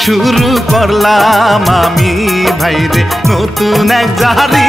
শুরু করলাম আমি ভাইরে নতুন এক জাহারি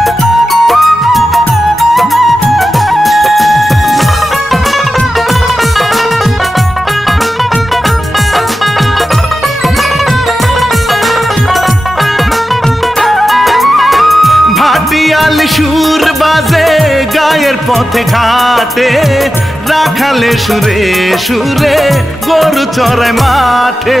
সুরে গরু চড়ায় মাঠে।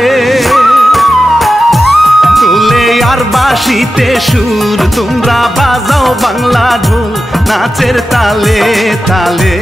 তুলে আর বাসিতে সুর, তোমরা বাজাও বাংলা ঢোল, নাচের তালে তালে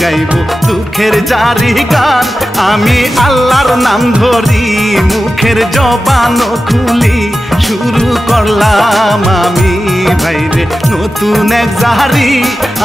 গাইব দুঃখের জারি গান। আমি আল্লাহর নাম ধরি, মুখের জবান খুলি, শুরু করলাম আমি ভাইরে নতুন এক জাহারি।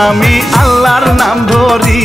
আমি আল্লাহর নাম ধরি।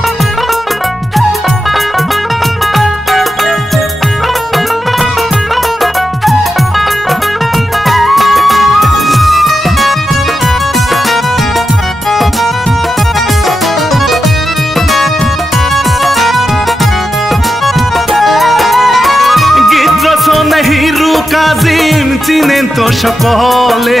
কাজিম চিনেন তো সকলে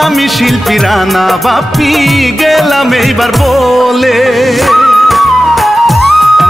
আমি শিল্পী রানা বাপি, গেলাম এইবার বলে।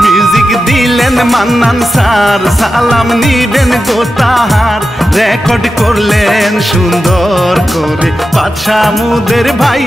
মিউজিক দিলেন মান্নান স্যার, সালাম নিবেন গো তাহার রেকর্ড করলেন সুন্দর করে। বাদশা মুদের ভাই,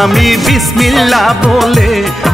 আমি বিসমিল্লা বলে।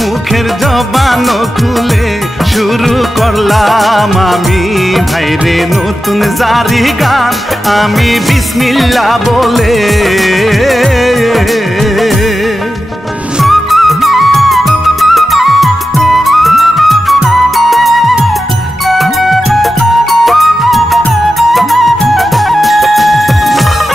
মুখের জবান খুলে শুরু করলাম আমি। ভাইরে নতুন জারি গান আমি বিসমিল্লা বলে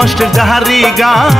কষ্টের জাহারি গান,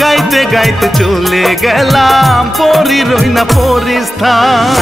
গাইতে গাইতে চলে গেলাম, পরি রই না পরিস্থান।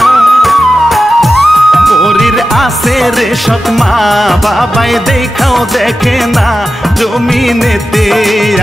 পরির আসে রে সৎ মা, বাবাই দেখাও দেখে না জমিনেতে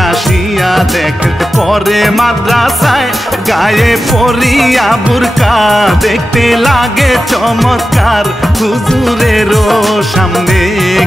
আসিয়া দেখ পরে মাদ্রাসায় গায়ে পরিয়া বুরকা। দেখতে লাগে চমৎকার, হুজুরেরও সামনে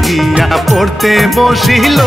গিয়া পড়তে বসিল।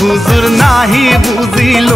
হুজুর নাহি বুঝিল।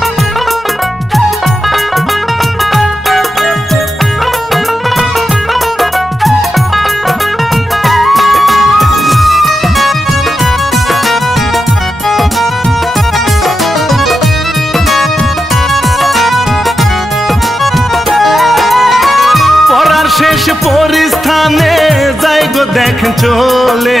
গো দেখেন চলে,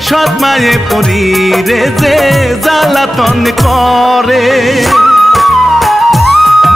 সৎ মায়ে পরি রে যে জ্বালাতন করে।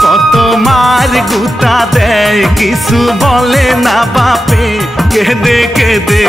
কত মার গুতা দেয়, কিছু বলে না বাপে। কেঁদে কেঁদে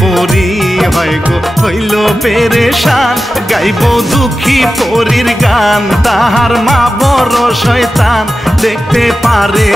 পরি হয় গো, হইল পেরেশান। গাইব দুঃখী পরির গান, তাহার মা বড় শয়তান। দেখতে পারে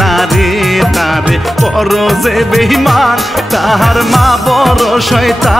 না রে তারে বড় যে বেহিমান তাহার মা বড় শয়তান।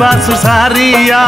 বাছু সারিয়া,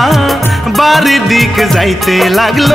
বাড়ির দিকে যাইতে লাগল,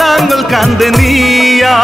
লাঙ্গল কান্দে নিয়া।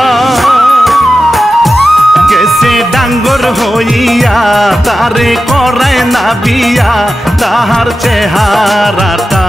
গেছে ডাঙ্গর হইয়া, তারে করায় না বিয়া, তাহার চেহারাটা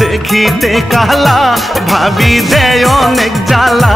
দেখিতে কালা, ভাবি দে অনেক জ্বালা,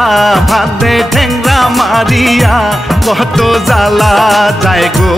ভাত ঠেংরা মারিয়া। কত জ্বালা যায় গো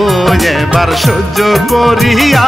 এবার সহ্য করিয়া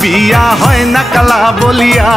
বিয়া হয় না কালা বলিয়া।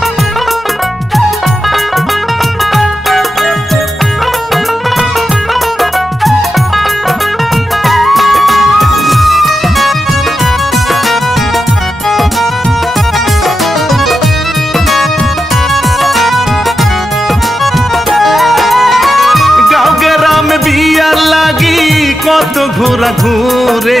ঘোরা ঘুরে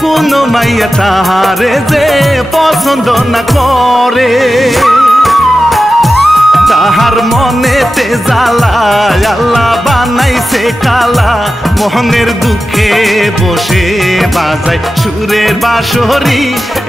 কোন মাইয়া তাহারে যে পছন্দ না করে তাহার মনেতে জ্বালা, আল্লাহ বানাইছে কালা। মোহনের দুঃখে বসে বাজায় সুরের বাসরি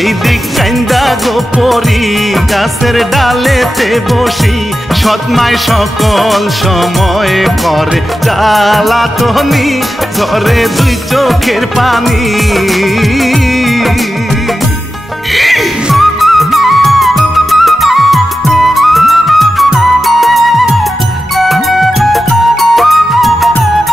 এই দিক কান্দা গোপরি, গাছের ডালেতে বসি। সৎমায় সকল সময় করে জ্বালা তনি ঝরে দুই চোখের পানি।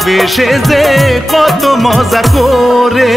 সে যে কত মজা করে।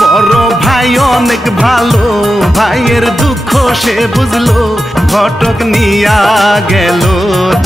বড় ভাই অনেক ভালো, ভাইয়ের দুঃখ সে বুঝলো, ঘটক নিয়া গেল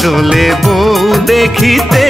চলে বউ দেখিতে,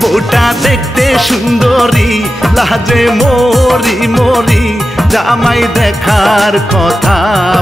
বউটা দেখতে সুন্দরী, লাজে মরি মরি জামাই দেখার কথা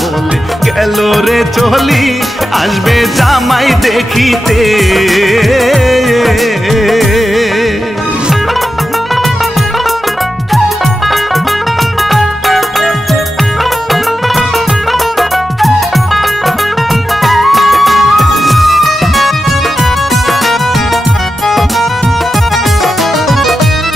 বলে গেল রে চলি আসবে জামাই দেখিতে।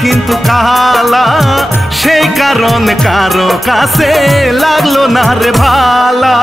কিন্তু কালা সেই কারণ কারও কাছে লাগল না রে ভালা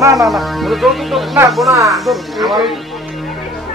না না না যৌতুক তো না গোনা আমার-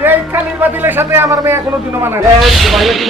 এই খালির বাতিলের সাথে আমার মেয়ে কোনো মানায় না।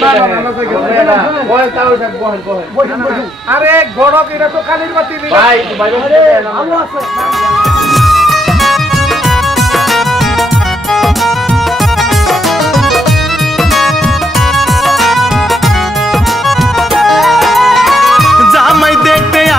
না, না, না, না, বসুন, বসুন। আরে গড়ক এটা তো কালির বাতিল ভালো আছে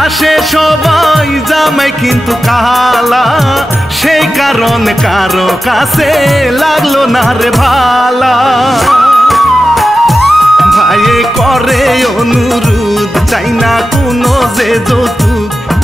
আসে সবাই জামাই কিন্তু কালা সেই কারণ কারও কাছে লাগল না রে ভালা। ভাইয়ে করে অনুরোধ, চাই না কোনো যে যৌতুক।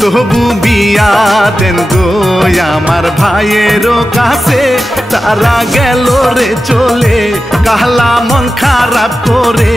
তবু বিয়া দেন গো আমার ভাইয়েরও কাছে। তারা গেল রে চলে, কাহলা মন খারাপ করে।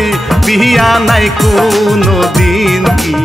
বিয়া নাই কোনো দিন কি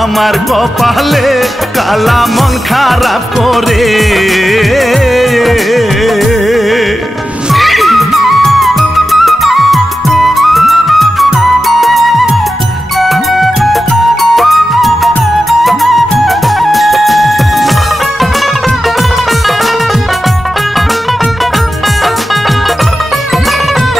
আমার কপালে কালা মন খারাপ করে।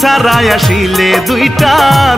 ছাড়াই আসিলে দুইটা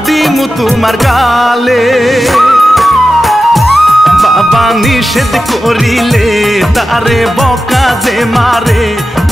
দিমু তোমার গালে। বাবা নিষেধ করিলে, তারে বকা যে মারে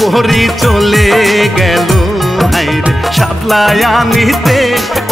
পরি চলে গেল। সাপলাই আনিতে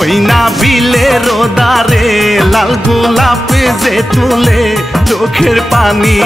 ওই না বিলে রোদারে লাল গোলাপ যে তুলে, চোখের পানি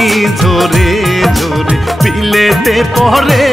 ঝরে ঝরে বিলেতে পরে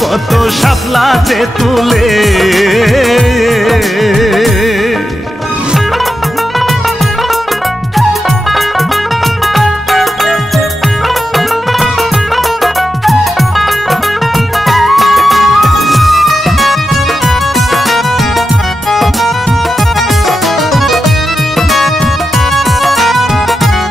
কত সাপলা যে তুলে।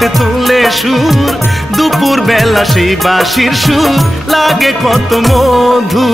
বাঁশিতে তুলে সুর, দুপুর বেলা সেই বাঁশির সুর, লাগে কত মধু।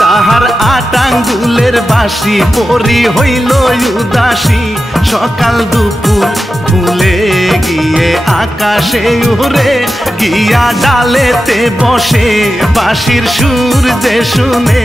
তাহার আটাঙ্গুলের বাসি পরি হইল উদাসী। সকাল দুপুর ভুলে গিয়ে আকাশে উড়ে, গিয়া ডালেতে বসে বাঁশির সুর যে শুনে।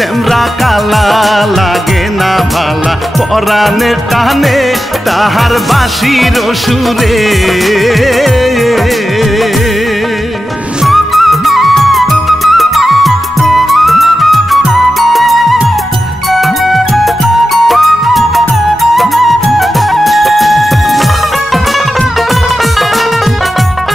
সেমরা কালা লাগে না ভালা। পরাণের টানে তাহার বাসির সুরে।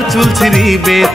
মাথার চুল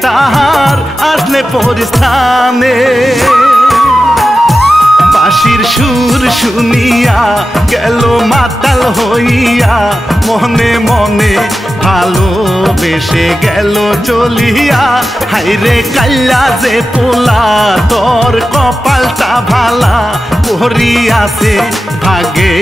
তাহার আসলে পরিস্থানে বাঁশির সুর শুনিয়া গেল মাতাল হইয়া, মনে মনে ভালোবেসে গেল চলিয়া হাইরে কাল্লা যে পোলা, তোর কপালটা ভালা পরিয়াছে ভাগে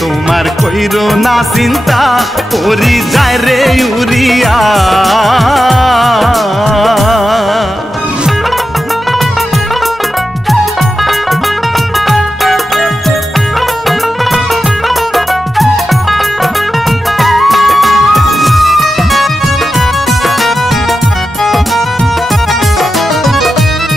তোমার কইর না চিন্তা পরি যায় রে উড়িয়া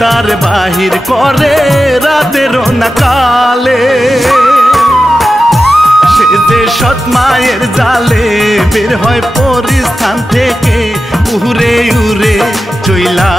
তার বাহির করে রাতের নাকালে সে যে সৎ মায়ের জালে বের হয় পরিস্থান থেকে উড়ে উরে চইলা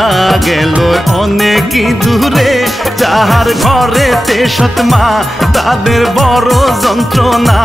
গেল অনেক দূরে। যাহার ঘরে তে মা তাদের বড় যন্ত্রণা।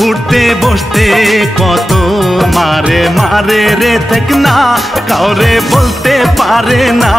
উঠতে, বসতে কত মারে মারে রে থেক না, কাউরে বলতে পারে না।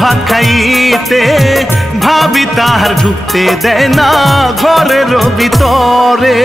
ভাত খাইতে, ভাবি তাহার ঢুকতে দেয় না ঘরের ভিতরে।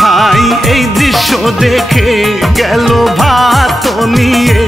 ভাই, এই দৃশ্য দেখে গেল ভাত নিয়ে,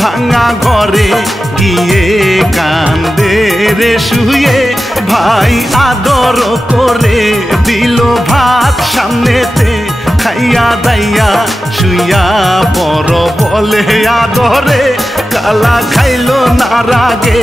ভাঙা ঘরে গিয়ে কান্দে রে শুয়ে। ভাই, আদর করে দিল ভাত সামনেতে খাইয়া দাইয়া শুইয়া বড় বলে আদরে কালা খাইলো না রাগে।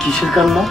কিসের কান্না?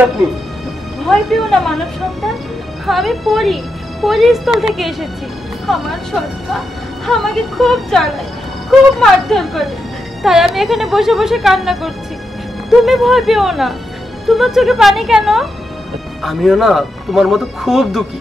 আপনি। ভয় পেও না মানব সন্তান। আমি পড়ি পরিস্থল থেকে এসেছি। আমার সৎমা আমাকে খুব জ্বালায় খুব মারধর করে। তাই আমি এখানে বসে বসে কান্না করছি। তুমি ভয় পেও না। তোমার চোখে পানি কেন? আমিও না তোমার মতো খুব দুঃখী।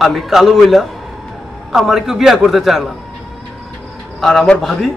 আমি কালো বইলা আমার কেউ বিয়া করতে চায় না। আর আমার ভাবি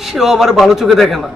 সেও আমার ভালো চোখে দেখে না।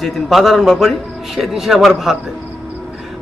যেদিন বাজার আনবার পারি সেদিন সে আমার ভাত দেয়।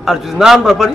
আর যদি না আনবার পারি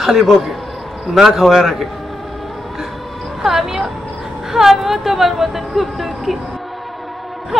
খালি বকে না খাওয়ায় রাখে আমিও আমিও তোমার মতন খুব দুঃখী।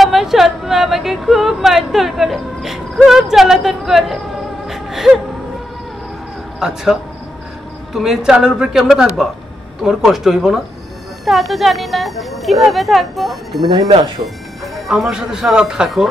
আমার সৎমা আমাকে খুব মারধর করে খুব জ্বালাতন করে। আচ্ছা তুমি এই চালের উপরে কেমনে থাকবা? তোমার কষ্ট হইব না? তা তো জানি না কীভাবে থাকব? তুমি নাইমে আসো। আমার সাথে সারা থাকো।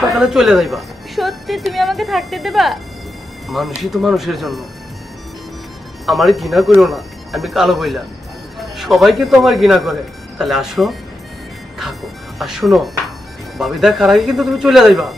সকালে চলে যাইবা। সত্যি তুমি আমাকে থাকতে দেবা? মানুষই তো মানুষের জন্য। আমার ঘৃণা করো না আমি কালো বইলাম সবাইকে তো আমার ঘৃণা করে। তাহলে আসো থাকো। আর শোনো ভাবি দেখার আগে কিন্তু তুমি চলে যাইবা।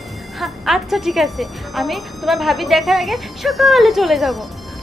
আচ্ছা ঠিক আছে। আমি তোমার ভাবি দেখার আগে সকালে চলে যাব।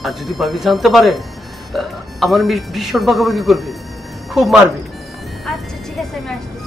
আর যদি ভাবি জানতে পারে আমার ভীষণ বকাবকি করবে। খুব মারবে। আচ্ছা ঠিক আছে আমি আসতেছি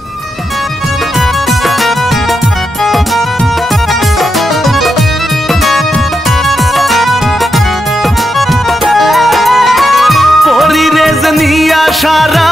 নিয়া সারা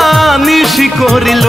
নিশি করিল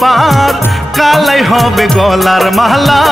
পার। কালাই হবে গলার মালা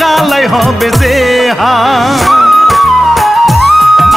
কালাই হবে যে হার।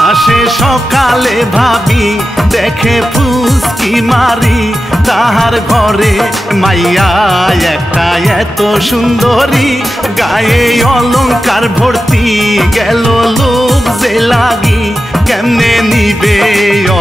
আসে সকালে ভাবি, দেখে ফুসকি মারি। তাহার ঘরে মাইয়া একটা এত সুন্দরী, গায়ে অলঙ্কার ভর্তি গেল লোক যে লাগি। কেমনে নিবে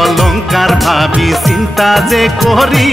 অলঙ্কার ভাবি, চিন্তা যে করি,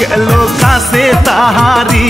গেল কাছে তাহারি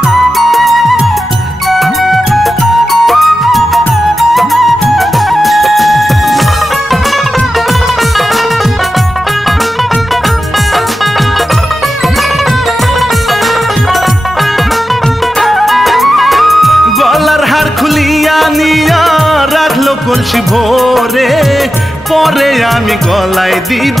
আমি গলায় দিব,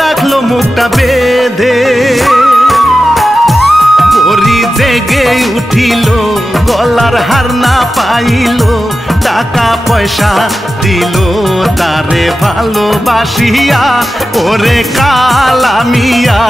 রাখল মুখটা বেঁধে। পরি জেগে উঠিল, গলার হার না পাইল, টাকা পয়সা দিল, তারে ভালোবাসিয়া। ওরে কালামিয়া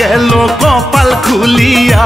গেল, কপাল খুলিয়া,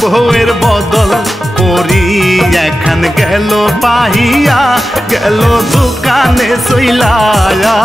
বউয়ের বদল পরি এখন গেল পাহিয়া গেল দোকানে সইলায়া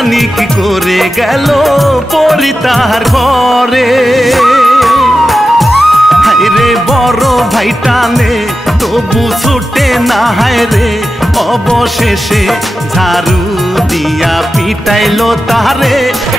জানি কি করে গেল পরি তাহার ঘরে। হাইরে বড় ভাই টানে, তবু ছুটে না, হায় রে অবশেষে ঝাড়ু দিয়া পিটাইলো তারে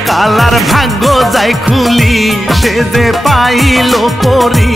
কালার ভাগ্য যাই খুলি, সে যে পাইল পরি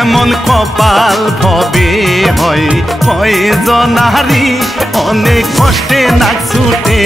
এমন কপাল ভবে হয় কয়জনারি অনেক কষ্টে নাক ছুটে।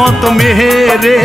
মতো মেহেরে,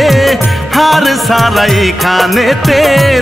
হার সারা এখানেতে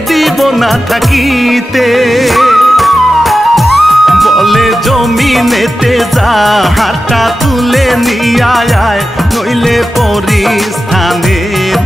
দিব না থাকিতে। বলে জমিনেতে যা হাতটা তুলে নিয়ায় নইলে পরিস্থানে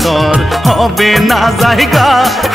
তোর হবে না জায়গা।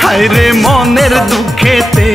হায়রে মনের দুঃখেতে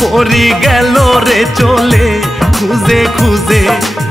পরি গেল রে চলে খুঁজে খুঁজে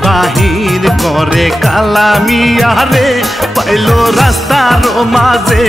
বাহির করে কালামিয়ারে পাইল রাস্তার মাঝে।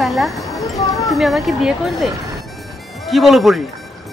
কালা তুমি আমাকে বিয়ে করবে? কি বলো পরি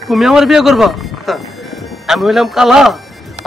তুমি আমার বিয়ে করবা? আমি হইলাম কালা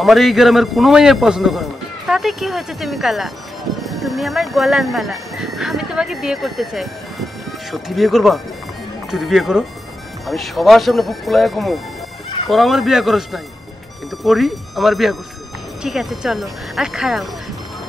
আমার এই গ্রামের কোনো মাইয়াই পছন্দ করে না। তাতে কি হয়েছে তুমি কালা? তুমি আমার গলার মালা আমি তোমাকে বিয়ে করতে চাই। সত্যি বিয়ে করবা? যদি বিয়ে করো আমি সবার সামনে বুক ফুলাইয়া কমো তোর আমার বিয়ে করস নাই কিন্তু করি আমার বিয়ে করছে। ঠিক আছে চলো। আর খারাপ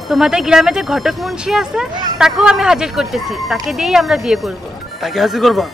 তোমাদের গ্রামে যে ঘটক মুন্সি আছে তাকেও আমি হাজির করতেছি। তাকে দিয়েই আমরা বিয়ে করব। তাকে হাজির করবা?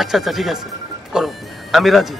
আচ্ছা আচ্ছা ঠিক আছে। করো। আমি রাজি।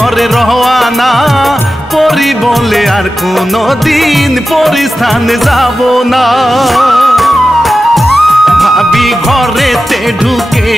করে রহওয়ানা পরি বলে আর কোনো দিন পরিস্থানে যাব না। ভাবি ঘরেতে ঢুকে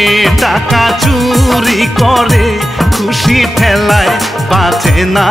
টাকা চুরি করে, খুশি ঠেলায় বাঁচে না।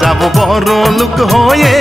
যাব বড় লোক হয়ে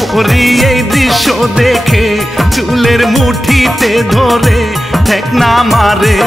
পরি এই দৃশ্য দেখে, চুলের মুঠিতে ধরে ঠেকনা মারে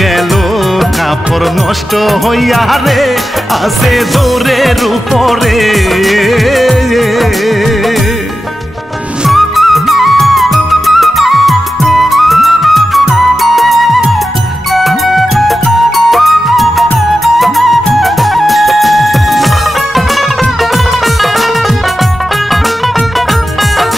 গেল কাপড় নষ্ট হইয়া রে আসে জোরের উপরে।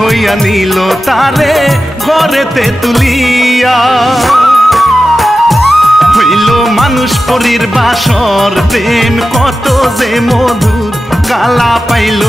হইয়া নিল তারে ঘরেতে তুলিয়া। হইল মানুষ পরীর বাসর, প্রেম কত যে মধুর কালা পাইল,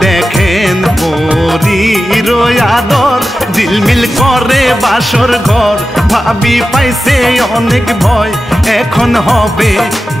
দেখেন পরীর আদর। দিলমিল করে বাসর ঘর। ভাবি পাইছে অনেক ভয়। এখন হবে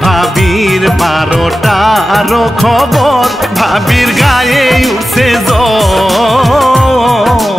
ভাবির বারোটা আরও খবর। ভাবির গায়ে উঠছে জ্বর।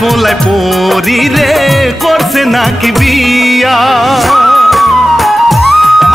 পোলায় পরি রে করছে নাকি বিয়া?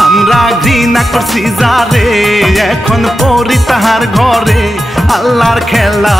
আমরা ঘৃণা করছি যারে এখন পরি তাহার ঘরে। আল্লাহর খেলা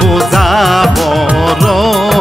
বোঝা বড়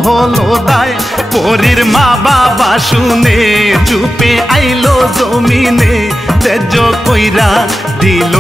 হলো দায়। পরীর মা বাবা শুনে চুপে আইলো জমিনে, তেজ কইরা দিল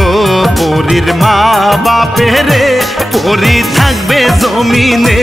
পরীর মা বাপেরে। পরি থাকবে জমিনে।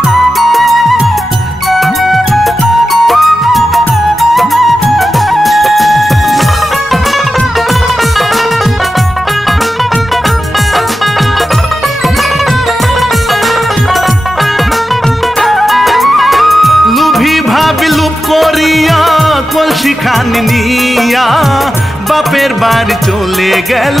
গেল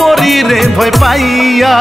পরিরে ভয় পাইয়া।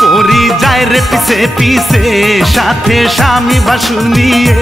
পরি যায় রে পিছে পিছে, সাথে স্বামী বাসুর নিয়ে।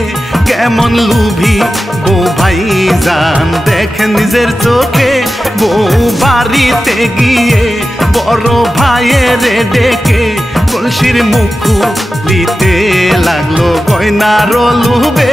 কেমন লুভি, বউ ভাই যান, দেখেন নিজের চোখে। বউ বাড়িতে গিয়ে বড় ভাইয়ের ডেকে কলসির মুখ লিতে লাগল গয়নার লুবে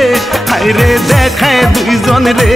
হাইরে দেখায় দুইজন রে।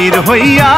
বাহির হইয়া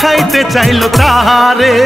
খাইতে চাইল তাহারে।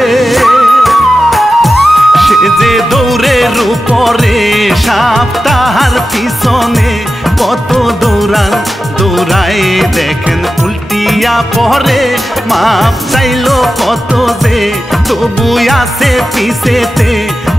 সে যে দৌড়ের উপরে সাপ, তাহার পিছনে কত দৌড়ান, দৌড়ায় দেখেন উল্টিয়া পরে। মাপ চাইলো কত যে, তবু আছে পিছেতে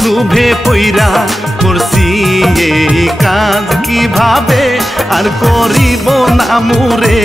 লুভে পইরা করছি এই কাজ কীভাবে? আর করিব না মুরে।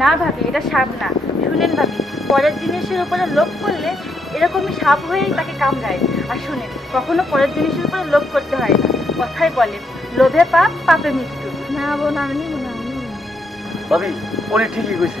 না ভাবি এটা সাপ না। শুনেন ভাবি পরের জিনিসের উপরে লোভ করলে এরকমই সাপ হয়ে তাকে কামড়ায়। আর শুনে কখনো পরের জিনিসের উপরে লোভ করতে হয় না। কথাই বলে লোভে পাপ পাপে মৃত্যু। না বোন আমি নেব না আমি নেব না। ভাবি উনি ঠিকই কইছে।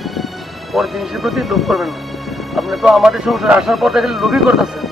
ওর জিনিসের প্রতি লোভ করবেন না। আপনি তো আমাদের সংসারে আসার পর দেখলে লোভই করতেছেন।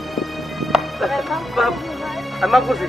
আমি মাফ করছি।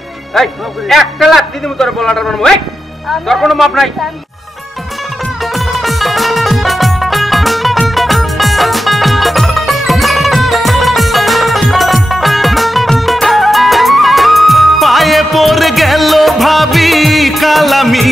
একটা লাখ দিদি তোর বলাটার মানবো এই তোর কোনো মাপ নাই।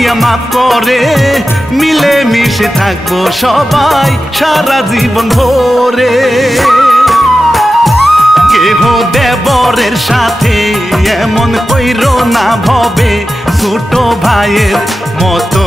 মিয়া মাফ করে মিলে মিশে থাকব সবাই সারা জীবন ভরে। কেহ দেবরের সাথে এমন কইর না ভবে, ছোট ভাইয়ের মতো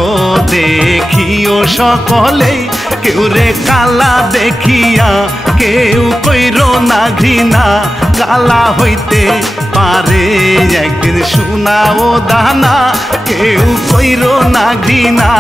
দেখিও সকলেই কেউ রে কালা দেখিয়া, কেউ কইর না ঘৃণা। কালা হইতে পারে একদিন শোনা ও দানা, কেউ কইর না ঘৃণা।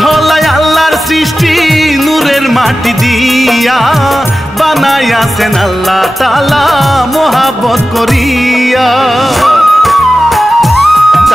ধলাই আল্লাহর সৃষ্টি নূরের মাটি দিয়া বানাইয়াছেন আল্লাহ তালা মহাবত করিয়া।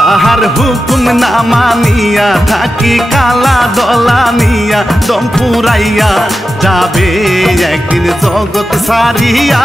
তাহার হুকুম না মানিয়া, থাকি কালা দলা নিয়া, দম পুরাইয়া যাবে একদিন জগৎ সারিয়া।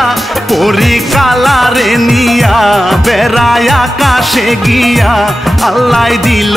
পরি কালা রে নিয়া বেড়ায় আকাশে গিয়া আল্লাহ দিল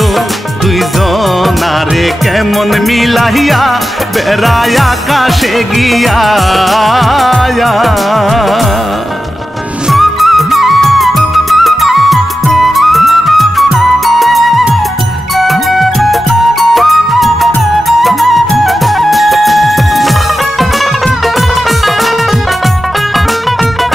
দুইজনারে কেমন মিলাইয়া বেড়ায় আকাশে গিয়া।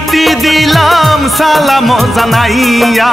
ইতি দিলাম সালাম জানাইয়া।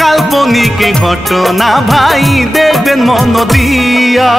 কাল্পনিক ঘটনা ভাই দেখবেন মন দিয়া।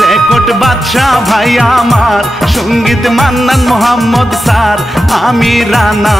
রেকর্ড বাদশাহ ভাই আমার, সংগীত মান্নান মোহাম্মদ স্যার। আমি রানা,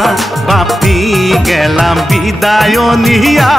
বাপি গেলাম বিদায় নিয়া।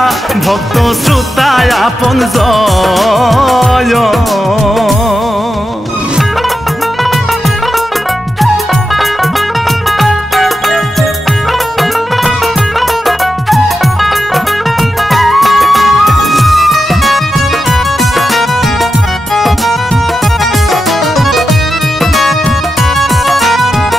ভক্ত শ্রোতায় আপন জয়।